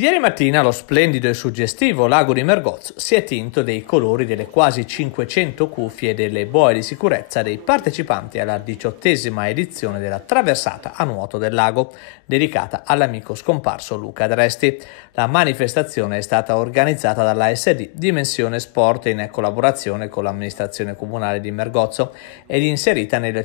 Ieri mattina lo splendido e suggestivo lago di Mergozzo si è tinto dei colori delle quasi 500 cuffie e delle boe di sicurezza dei partecipanti alla diciottesima edizione della traversata a nuoto del lago, dedicata all'amico scomparso Luca Dresti. La manifestazione è stata organizzata dalla SD Dimensione Sport in collaborazione con l'amministrazione comunale di Mergozzo ed inserita nel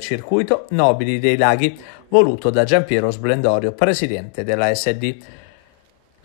circuito Nobili dei Laghi voluto da Giampiero Splendorio, presidente della SD.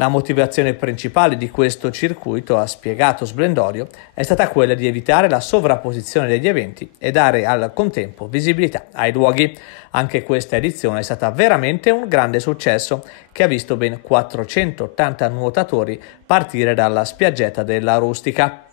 La motivazione principale di questo circuito, ha spiegato Splendorio, è stata quella di evitare la sovrapposizione degli eventi e dare al contempo visibilità ai luoghi. Anche questa edizione è stata veramente un grande successo che ha visto ben 480 nuotatori partire dalla spiaggetta della Rustica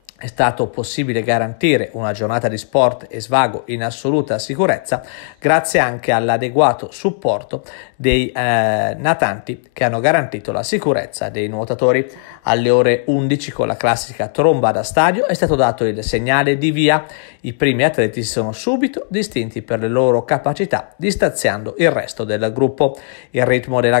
è stato possibile garantire una giornata di sport e svago in assoluta sicurezza grazie anche all'adeguato supporto dei eh, natanti che hanno garantito la sicurezza dei nuotatori. Alle ore 11 con la classica tromba da stadio è stato dato il segnale di via. I primi atleti si sono subito distinti per le loro capacità, distanziando il resto del gruppo. Il ritmo della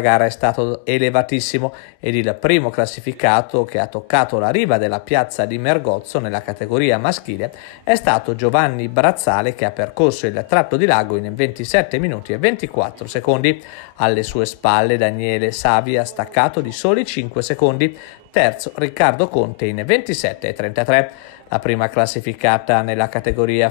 gara è stato elevatissimo ed il primo classificato che ha toccato la riva della piazza di Mergozzo nella categoria maschile è stato Giovanni Brazzale che ha percorso il tratto di lago in 27 minuti e 24 secondi. Alle sue spalle Daniele Savi ha staccato di soli 5 secondi terzo Riccardo Conte in 27 e 33. La prima classificata nella categoria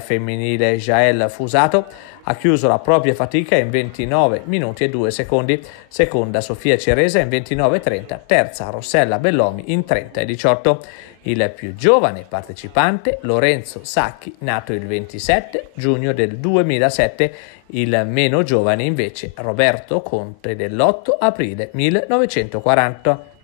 femminile Jael Fusato ha chiuso la propria fatica in 29 minuti e 2 secondi, seconda Sofia Ceresa in 29 e 30, terza Rossella Bellomi in 30 e 18. Il più giovane partecipante, Lorenzo Sacchi, nato il 27 giugno del 2007, il meno giovane invece Roberto Conte dell'8 aprile 1940.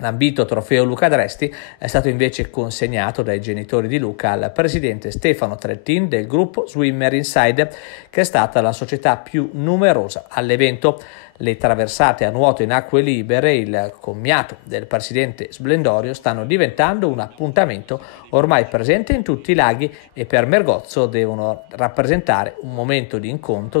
L'ambito trofeo Luca Dresti è stato invece consegnato dai genitori di Luca al presidente Stefano Trettin del gruppo Swimmer Inside, che è stata la società più numerosa all'evento. Le traversate a nuoto in acque libere, il commiato del presidente Splendorio, stanno diventando un appuntamento ormai presente in tutti i laghi e per Mergozzo devono rappresentare un momento di incontro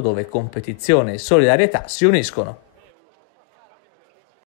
dove competizione e solidarietà si uniscono.